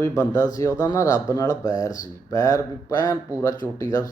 ਕੋਈ ਬੰਦਾ ਸੀ, ਉਹਦਾ ਨਾ ਰੱਬ ਨਾਲ ਬੈਰ ਸੀ। ਬੈਰ ਵੀ ਪੈਨ ਪੂਰਾ ਚੋਟੀ ਦਾ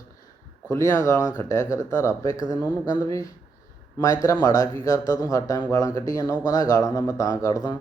ਖੁੱਲੀਆਂ ਗਾਲਾਂ ਕੱਢਿਆ ਕਰੇ ਤਾਂ ਰੱਬ ਇੱਕ ਦਿਨ ਉਹਨੂੰ ਕਹਿੰਦਾ ਵੀ, ਮੈਂ ਤੇਰਾ ਮਾੜਾ ਕੀ ਕਰਤਾ, ਤੂੰ ਹਰ ਟਾਈਮ ਗਾਲਾਂ ਕੱਢੀ ਜਾਂਦਾ, ਉਹ ਕਹਿੰਦਾ ਗਾਲਾਂ ਦਾ ਮੈਂ ਤਾਂ ਕੱਢਦਾ।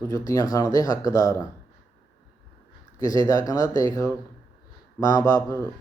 ਤੂੰ ਜੁੱਤੀਆਂ ਖਾਣ ਦੇ ਹੱਕਦਾਰ ਆ। ਕਿਸੇ ਦਾ ਕਹਿੰਦਾ, ਦੇਖ, ਮਾਂ-ਬਾਪ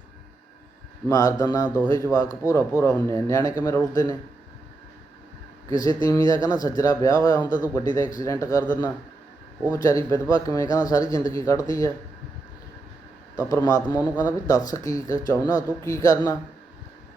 ਮਾਰ ਦਿੰਦਾ, ਦੋਹੇ ਜਵਾਕ ਭੋਰਾ ਭੋਰਾ ਹੁੰਨੇ ਆ, ਨਿਆਣੇ ਕਿਵੇਂ ਰੁਲਦੇ ਨੇ? ਕਿਸੇ ਤੀਵੀਂ ਦਾ ਕਹਿੰਦਾ, ਸੱਜਰਾ ਵਿਆਹ ਹੋਇਆ ਹੁੰਦਾ, ਤੂੰ ਗੱਡੀ ਦਾ ਐਕਸੀਡੈਂਟ ਕਰ ਦਿੰਦਾ। ਉਹ ਵਿਚਾਰੀ ਵਿਧਵਾ ਕਿਵੇਂ ਕਹਿੰਦਾ ਸਾਰੀ ਜ਼ਿੰਦਗੀ ਕੱਢਦੀ ਆ। ਤਾਂ ਪ੍ਰਮਾਤਮਾ ਉਹਨੂੰ ਕਹਿੰਦਾ ਵੀ ਦੱਸ ਕੀ ਚਾਹੁੰਦਾ, ਤੂੰ ਕੀ ਕਰਨਾ?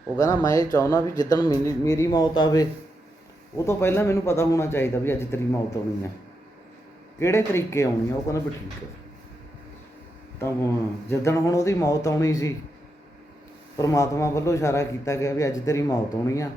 ਉਹ ਕਹਿੰਦਾ ਮੈਂ ਇਹ ਚਾਹੁੰਦਾ ਵੀ ਜਿੱਦਣ ਮੇਰੀ ਮੇਰੀ ਮੌਤ ਆਵੇ, ਉਹ ਤੋਂ ਪਹਿਲਾਂ ਮੈਨੂੰ ਪਤਾ ਹੋਣਾ ਚਾਹੀਦਾ ਵੀ ਅੱਜ ਤੇਰੀ ਮੌਤ ਆਉਣੀ ਆ। ਕਿਹੜੇ ਤਰੀਕੇ ਆਉਣੀ ਆ, ਉਹ ਕਹਿੰਦਾ ਵੀ ਠੀਕ ਹੈ ਤਾਂ ਹੁਣ ਜਿੱਦਣ ਹੁਣ ਉਹਦੀ ਮੌਤ ਆਉਣੀ ਸੀ, ਪਰਮਾਤਮਾ ਵੱਲੋਂ ਇਸ਼ਾਰਾ ਕੀਤਾ ਗਿਆ ਵੀ ਅੱਜ ਤੇਰੀ ਮੌਤ ਆਉਣੀ ਆ।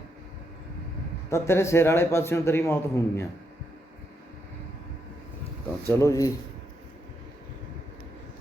ਤਾਂ ਤੇਰੇ ਸਿਰ ਵਾਲੇ ਪਾਸਿਓਂ ਤੇਰੀ ਮੌਤ ਹੋਣੀ ਆ। ਤਾਂ ਚਲੋ ਜੀ।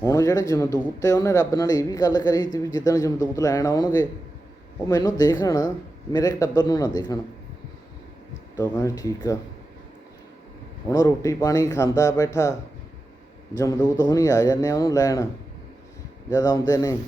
ਹੁਣ ਉਹ ਜਿਹੜੇ ਜਮਦੂਤ ਤੇ ਉਹਨੇ ਰੱਬ ਨਾਲ ਇਹ ਵੀ ਗੱਲ ਕਰੀ ਸੀ ਵੀ ਜਿੱਦਣ ਜਮਦੂਤ ਲੈਣ ਆਉਣਗੇ, ਉਹ ਮੈਨੂੰ ਦੇਖਣ, ਮੇਰੇ ਟੱਬਰ ਨੂੰ ਨਾ ਦੇਖਣ। ਤਾਂ ਉਹ ਕਹਿੰਦੇ ਠੀਕ ਆ। ਹੁਣ ਉਹ ਰੋਟੀ ਪਾਣੀ ਖਾਂਦਾ ਬੈਠਾ, ਜਮਦੂਤ ਹੁਣੀ ਆ ਜਾਂਦੇ ਆ ਉਹਨੂੰ ਲੈਣ, ਜਦ ਆਉਂਦੇ ਨੇ।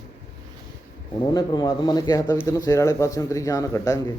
ਹੁਣ ਉਹਨੇ ਪ੍ਰਮਾਤਮਾ ਨੇ ਕਿਹਾ ਤਾਂ ਵੀ ਤੈਨੂੰ ਸਿਰ ਵਾਲੇ ਪਾਸਿਓਂ ਤੇਰੀ ਜਾਨ ਕੱਢਾਂਗੇ।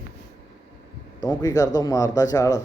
ਤੂੰ ਕੀ ਕਰਦਾ, ਉਹ ਮਾਰਦਾ ਛਾਲ।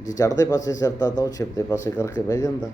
ਜੇ ਚੜ੍ਹਦੇ ਪਾਸੇ ਸਿਰ ਤਾਂ ਤਾਂ ਉਹ ਛਿਪਦੇ ਪਾਸੇ ਕਰਕੇ ਬਹਿ ਜਾਂਦਾ,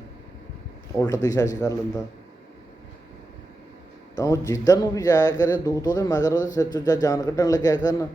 ਉਲਟ ਦਿਸ਼ਾ 'ਚ ਕਰ ਲੈਂਦਾ। ਤਾਂ ਉਹ ਜਿੱਦਾਂ ਨੂੰ ਵੀ ਜਾਇਆ ਕਰੇ, ਦੂਤ ਉਹਦੇ ਮਗਰ ਉਹਦੇ ਸਿਰ 'ਚੋਂ ਜਾਂ ਜਾਨ ਕੱਢਣ ਲੱਗਿਆ ਕਰਨ,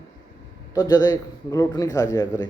ਤਾਂ ਜਦੇ ਗਲੋਟਣੀ ਖਾ ਜਾਇਆ ਕਰੇ।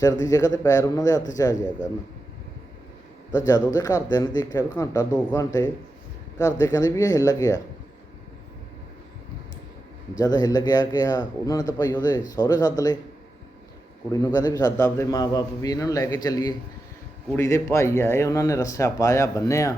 ਸਿਰ ਦੀ ਜਗ੍ਹਾ ਤੇ ਪੈਰ ਉਹਨਾਂ ਦੇ ਹੱਥ 'ਚ ਆ ਜਾਇਆ ਕਰਨ। ਤਾਂ ਜਦ ਉਹਦੇ ਘਰਦਿਆਂ ਨੇ ਦੇਖਿਆ ਵੀ ਘੰਟਾ 2 ਘੰਟੇ ਘਰ ਦੇ ਕਹਿੰਦੇ ਵੀ ਇਹ ਹਿੱਲ ਗਿਆ। ਜਦ ਹਿੱਲ ਗਿਆ ਕਿਹਾ, ਉਹਨਾਂ ਨੇ ਤਾਂ ਭਾਈ ਉਹਦੇ ਸਹੁਰੇ ਸੱਦ ਲਏ। ਕੁੜੀ ਨੂੰ ਕਹਿੰਦੇ ਵੀ ਸੱਦ ਆਪਦੇ ਮਾਪੇ ਵੀ ਇਹਨਾਂ ਨੂੰ ਲੈ ਕੇ ਚੱਲੀਏ। ਕੁੜੀ ਦੇ ਭਾਈ ਆਏ, ਉਹਨਾਂ ਨੇ ਰੱਸਾ ਪਾਇਆ, ਬੰਨਿਆ।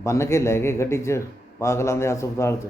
ਬੰਨ ਕੇ ਲੈ ਗਏ ਗੱਡੀ 'ਚ, ਪਾਗਲਾਂ ਦੇ ਹਸਪਤਾਲ 'ਚ।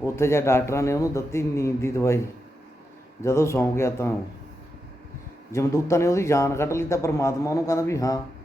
ਉੱਥੇ ਜਾ ਡਾਕਟਰਾਂ ਨੇ ਉਹਨੂੰ ਦਿੱਤੀ ਨੀਂਦ ਦੀ ਦਵਾਈ। ਜਦੋਂ ਸੌਂ ਗਿਆ ਤਾਂ ਜਮਦੂਤਾਂ ਨੇ ਉਹਦੀ ਜਾਨ ਕੱਢ ਲਈ ਤਾਂ ਪ੍ਰਮਾਤਮਾ ਉਹਨੂੰ ਕਹਿੰਦਾ ਵੀ ਹਾਂ,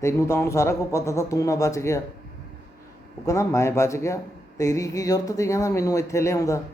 ਤੈਨੂੰ ਤਾਂ ਹੁਣ ਸਾਰਾ ਕੁਝ ਪਤਾ ਤਾਂ ਤੂੰ ਨਾ ਬਚ ਗਿਆ। ਉਹ ਕਹਿੰਦਾ, ਮੈਂ ਬਚ ਗਿਆ। ਤੇਰੀ ਕੀ ਜ਼ਰੂਰਤ ਸੀ ਕਹਿੰਦਾ, ਮੈਨੂੰ ਇੱਥੇ ਲਿਆਉਂਦਾ।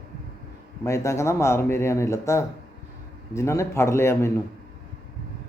ਮੈਂ ਤਾਂ ਕਹਿੰਦਾ, ਮਾਰ ਮੇਰਿਆਂ ਨੇ ਲੱਤਾ। ਜਿਨ੍ਹਾਂ ਨੇ ਫੜ ਲਿਆ ਮੈਨੂੰ।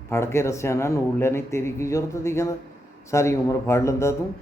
ਫੜ ਕੇ ਰੱਸਿਆਂ ਨਾਲ ਨੂੜ ਲਿਆ, ਨਹੀਂ, ਤੇਰੀ ਕੀ ਜ਼ਰੂਰਤ ਸੀ? ਕਹਿੰਦਾ, ਸਾਰੀ ਉਮਰ ਫੜ ਲੈਂਦਾ ਤੂੰ।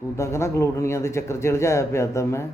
ਤੂੰ ਤਾਂ ਕਹਿੰਦਾ ਗਲੋਟਣੀਆਂ ਦੇ ਚੱਕਰ 'ਚ ਉਲਝਾਇਆ ਪਿਆ ਤਾਂ ਮੈਂ।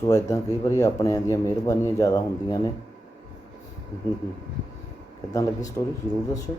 ਸੋ ਇਦਾਂ ਕਈ ਵਾਰੀ ਆਪਣਿਆਂ ਦੀਆਂ ਮਿਹਰਬਾਨੀਆਂ ਜ਼ਿਆਦਾ ਹੁੰਦੀਆਂ ਨੇ। ਕਿੱਦਾਂ ਲੱਗੀ ਸਟੋਰੀ ਜ਼ਰੂਰ ਦੱਸੋ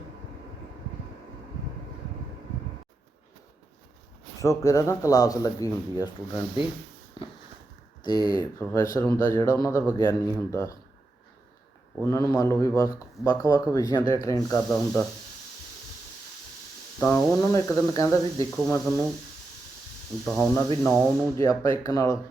ਸੋ ਕਿਹੜਾ ਨਾ ਕਲਾਸ ਲੱਗੀ ਹੁੰਦੀ ਹੈ ਸਟੂਡੈਂਟ ਦੀ। ਅਤੇ ਪ੍ਰੋਫੈਸਰ ਹੁੰਦਾ ਜਿਹੜਾ ਉਹਨਾਂ ਦਾ ਵਿਗਿਆਨੀ ਹੁੰਦਾ। ਉਹਨਾਂ ਨੂੰ ਮੰਨ ਲਓ ਵੀ ਵੱਖ- ਵੱਖ-ਵੱਖ ਵਿਸ਼ਿਆਂ ਤੇ ਟ੍ਰੇਨ ਕਰਦਾ ਹੁੰਦਾ। ਤਾਂ ਉਹਨਾਂ ਨੂੰ ਇੱਕ ਦਿਨ ਕਹਿੰਦਾ ਵੀ ਦੇਖੋ ਮੈਂ ਤੁਹਾਨੂੰ ਦਿਖਾਉਣਾ ਵੀ 9 ਨੂੰ ਜੇ ਆਪਾਂ ਇੱਕ ਨਾਲ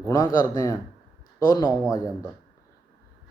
ਗੁਣਾ ਕਰਦੇ ਆ ਤਾਂ ਉਹ 9 ਆ ਜਾਂਦਾ।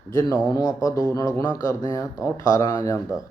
ਜੇ 9 ਨੂੰ ਆਪਾਂ 2 ਨਾਲ ਗੁਣਾ ਕਰਦੇ ਆ ਤਾਂ ਉਹ 18 ਆ ਜਾਂਦਾ।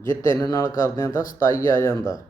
ਜੇ 3 ਨਾਲ ਕਰਦੇ ਆ ਤਾਂ 27 ਆ ਜਾਂਦਾ।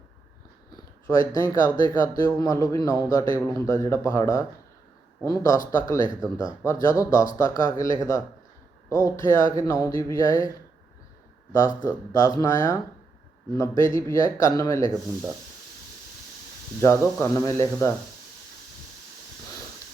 ਸੋ ਇਦਾਂ ਹੀ ਕਰਦੇ ਕਰਦੇ ਉਹ ਮੰਨ ਲਓ ਵੀ 9 ਦਾ ਟੇਬਲ ਹੁੰਦਾ ਜਿਹੜਾ ਪਹਾੜਾ, ਉਹਨੂੰ 10 ਤੱਕ ਲਿਖ ਦਿੰਦਾ। ਪਰ ਜਦੋਂ 10 ਤੱਕ ਆ ਕੇ ਲਿਖਦਾ, ਤਾਂ ਉੱਥੇ ਆ ਕੇ 9 ਦੀ ਬਜਾਏ 10 10 ਨਾ ਆ 90 ਦੀ ਬਜਾਏ 91 ਲਿਖ ਦਿੰਦਾ। ਜਦੋਂ 91 ਲਿਖਦਾ,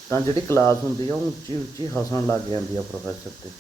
ਤਾਂ ਜਿਹੜੀ ਕਲਾਸ ਹੁੰਦੀ ਆ, ਉਹ ਉੱਚੀ ਉੱਚੀ ਹੱਸਣ ਲੱਗ ਜਾਂਦੀ ਆ ਪ੍ਰੋਫੈਸਰ ਤੇ।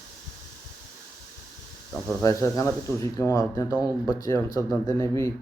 ਤਾਂ ਪ੍ਰੋਫੈਸਰ ਕਹਿੰਦਾ ਵੀ ਤੁਸੀਂ ਕਿਉਂ ਹੱਸਦੇ ਹੋ? ਤਾਂ ਉਹ ਬੱਚੇ ਆਨਸਰ ਦਿੰਦੇ ਨੇ ਵੀ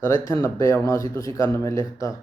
ਸਰ, ਇੱਥੇ 90 ਆਉਣਾ ਸੀ, ਤੁਸੀਂ 91 ਲਿਖਤਾ।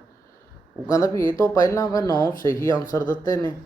ਉਹ ਕਹਿੰਦਾ ਵੀ ਇਹ ਤੋਂ ਪਹਿਲਾਂ ਮੈਂ 9 ਸਹੀ ਆਨਸਰ ਦਿੱਤੇ ਨੇ।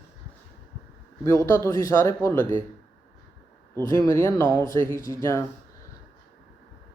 ਵੀ ਉਹ ਤਾਂ ਤੁਸੀਂ ਸਾਰੇ ਭੁੱਲ ਗਏ। ਤੁਸੀਂ ਮੇਰੀਆਂ 9 ਸਹੀ ਚੀਜ਼ਾਂ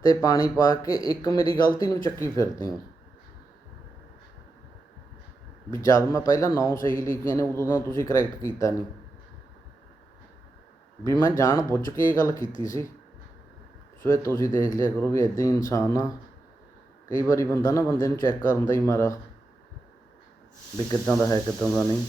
ਤੇ ਪਾਣੀ ਪਾ ਕੇ ਇੱਕ ਮੇਰੀ ਗਲਤੀ ਨੂੰ ਚੱਕੀ ਫਿਰਦੇ ਹੋ। ਵੀ ਜਦ ਮੈਂ ਪਹਿਲਾਂ 9 ਸਹੀ ਲਿਖੀਆਂ ਨੇ, ਉਦੋਂ ਤਾਂ ਤੁਸੀਂ ਕਰੈਕਟ ਕੀਤਾ ਨਹੀਂ। ਵੀ ਮੈਂ ਜਾਣ ਬੁੱਝ ਕੇ ਇਹ ਗੱਲ ਕੀਤੀ ਸੀ। ਸੋ ਇਹ ਤੁਸੀਂ ਦੇਖ ਲਿਆ ਕਰੋ ਵੀ ਇਦਾਂ ਹੀ ਇਨਸਾਨ ਆ। ਕਈ ਵਾਰੀ ਬੰਦਾ ਨਾ ਬੰਦੇ ਨੂੰ ਚੈੱਕ ਕਰਨ ਦਾ ਹੀ ਮਾਰਾ ਵੀ ਕਿੱਦਾਂ ਦਾ ਹੈ, ਕਿੱਦਾਂ ਦਾ ਨਹੀਂ।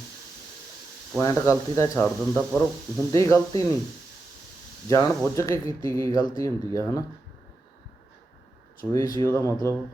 ਪੁਆਇੰਟ ਗਲਤੀ ਦਾ ਛੱਡ ਦਿੰਦਾ, ਪਰ ਉਹ ਹੁੰਦੀ ਗਲਤੀ ਨਹੀਂ। ਜਾਣ ਬੁੱਝ ਕੇ ਕੀਤੀ ਗਈ ਗਲਤੀ ਹੁੰਦੀ ਆ, ਹਨਾ। ਸੋ ਇਹ ਸੀ ਉਹਦਾ ਮਤਲਬ।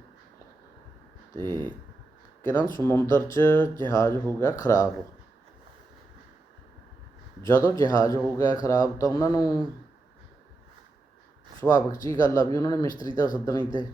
ਤੇ ਕਿਰਨ ਸਮੁੰਦਰ 'ਚ ਜਹਾਜ਼ ਹੋ ਗਿਆ ਖਰਾਬ। ਜਦੋਂ ਜਹਾਜ਼ ਹੋ ਗਿਆ ਖਰਾਬ ਤਾਂ ਉਹਨਾਂ ਨੂੰ ਸੁਭਾਵਿਕ ਜੀ ਗੱਲ ਆ ਵੀ ਉਹਨਾਂ ਨੇ ਮਿਸਤਰੀ ਤਾਂ ਸੱਦਣੀ ਤੇ।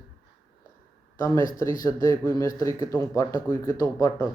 ਤਾਂ ਮਿਸਤਰੀ ਸੱਦੇ ਕੋਈ ਮਿਸਤਰੀ ਕਿਤੋਂ ਪੱਟ, ਕੋਈ ਕਿਤੋਂ ਪੱਟ।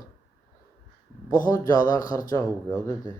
ਬਹੁਤ ਜ਼ਿਆਦਾ ਖਰਚਾ ਹੋ ਗਿਆ ਉਹਦੇ ਤੇ।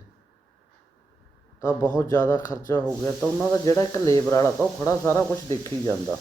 ਤਾਂ ਬਹੁਤ ਜ਼ਿਆਦਾ ਖਰਚਾ ਹੋ ਗਿਆ। ਤਾਂ ਉਹਨਾਂ ਦਾ ਜਿਹੜਾ ਇੱਕ ਲੇਬਰ ਵਾਲਾ ਤਾਂ ਉਹ ਖੜਾ ਸਾਰਾ ਕੁਝ ਦੇਖੀ ਜਾਂਦਾ।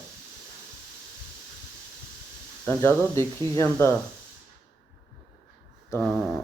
ਤਾਂ ਜਦ ਉਹ ਦੇਖੀ ਜਾਂਦਾ, ਤਾਂ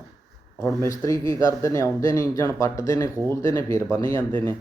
ਹੁਣ ਮਿਸਤਰੀ ਕੀ ਕਰਦੇ ਨੇ? ਆਉਂਦੇ ਨੇ ਇੰਜਣ, ਪੱਟਦੇ ਨੇ, ਖੋਲਦੇ ਨੇ, ਫੇਰ ਬੰਨ ਜਾਂਦੇ ਨੇ।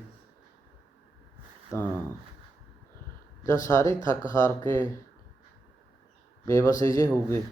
ਤਾਂ ਜਦ ਸਾਰੇ ਥੱਕ ਹਾਰ ਕੇ ਬੇਬਸੇ ਜੇ ਹੋ ਗਏ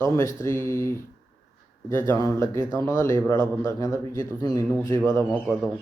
ਤਾਂ ਉਹ ਮਿਸਤਰੀ ਜੇ ਜਾਣ ਲੱਗੇ ਤਾਂ ਉਹਨਾਂ ਦਾ ਲੇਬਰ ਵਾਲਾ ਬੰਦਾ ਕਹਿੰਦਾ ਵੀ ਜੇ ਤੁਸੀਂ ਮੈਨੂੰ ਸੇਵਾ ਦਾ ਮੌਕਾ ਦਿਓ,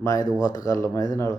ਮੈਂ ਦੋ ਹੱਥ ਕਰ ਲਵਾਂ ਇਹਦੇ ਨਾਲ।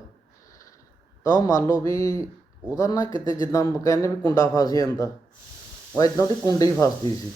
ਤਾਂ ਉਹ ਮੰਨ ਲਓ ਵੀ ਉਹਦਾ ਨਾ ਕਿਤੇ ਜਿੱਦਾਂ ਕਹਿੰਦੇ ਵੀ ਕੁੰਡਾ ਫਸ ਜਾਂਦਾ, ਉਹ ਇਦਾਂ ਉਹਦੀ ਕੁੰਡੀ ਫਸਦੀ ਸੀ।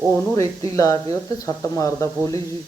ਉਹ ਉਹਨੂੰ ਰੇਤੀ ਲਾ ਕੇ ਉੱਤੇ ਸੱਟ ਮਾਰਦਾ ਪੋਲੀ ਜੀ।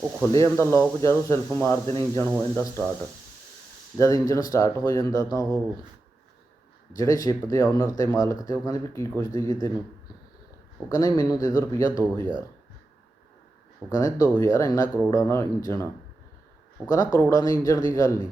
ਉਹ ਖੁੱਲੇ ਜਾਂਦਾ ਲੋਕ ਜਦੋਂ ਸੈਲਫ ਮਾਰਦੇ ਨੇ ਇੰਜਨ ਹੋ ਜਾਂਦਾ ਸਟਾਰਟ ਜਦ ਇੰਜਨ ਸਟਾਰਟ ਹੋ ਜਾਂਦਾ ਤਾਂ ਉਹ ਜਿਹੜੇ ਸ਼ਿਪ ਦੇ ਓਨਰ ਤੇ ਮਾਲਕ ਤੇ, ਉਹ ਕਹਿੰਦੇ ਵੀ ਕੀ ਕੁਛ ਦੇਈਏ ਤੈਨੂੰ। ਉਹ ਕਹਿੰਦਾ ਮੈਨੂੰ ਦੇ ਦਿਓ ਰੁਪਈਆ 2000 ਉਹ ਕਹਿੰਦਾ 2000 ਇੰਨਾ ਕਰੋੜਾਂ ਦਾ ਇੰਜਣ ਆ। ਉਹ ਕਹਿੰਦਾ ਕਰੋੜਾਂ ਦੇ ਇੰਜਣ ਦੀ ਗੱਲ ਨਹੀਂ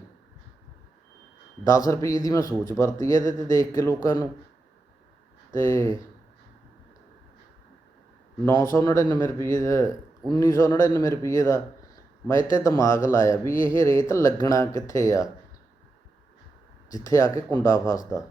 10 ਰੁਪਏ ਦੀ ਮੈਂ ਸੋਚ ਵਰਤੀ ਹੈ ਇਹਦੇ ਤੇ ਦੇਖ ਕੇ ਲੋਕਾਂ ਨੂੰ। ਤੇ 999 ਰੁਪਏ ਦਾ 1999 ਰੁਪਏ ਦਾ ਮੈਂ ਤੇ ਦਿਮਾਗ ਲਾਇਆ ਵੀ ਇਹ ਰੇਤ ਲੱਗਣਾ ਕਿੱਥੇ ਆ? ਜਿੱਥੇ ਆ ਕੇ ਕੁੰਡਾ ਫਸਦਾ।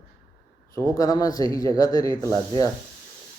ਸੋ ਉਹ ਕਹਿੰਦਾ ਮੈਂ ਸਹੀ ਜਗ੍ਹਾ ਤੇ ਰੇਤ ਲੱਗ ਗਿਆ।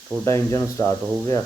ਤੁਹਾਡਾ ਇੰਜਨ ਸਟਾਰਟ ਹੋ ਗਿਆ।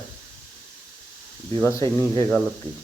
ਵੀ ਬਸ ਇੰਨੀ ਕੁ ਗੱਲ ਸੀ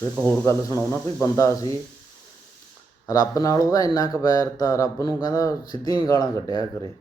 ਸੋ ਇੱਕ ਹੋਰ ਗੱਲ ਸੁਣਾਉਣਾ, ਕੋਈ ਬੰਦਾ ਸੀ, ਰੱਬ ਨਾਲ ਉਹਦਾ ਇੰਨਾ ਕੁ ਵੈਰ ਤਾਂ ਰੱਬ ਨੂੰ ਕਹਿੰਦਾ ਸਿੱਧੀਆਂ ਗਾਲਾਂ ਕੱਢਿਆ ਕਰੇ।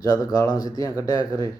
ਜਦ ਗਾਲਾਂ ਸਿੱਧੀਆਂ ਕੱਢਿਆ ਕਰੇ।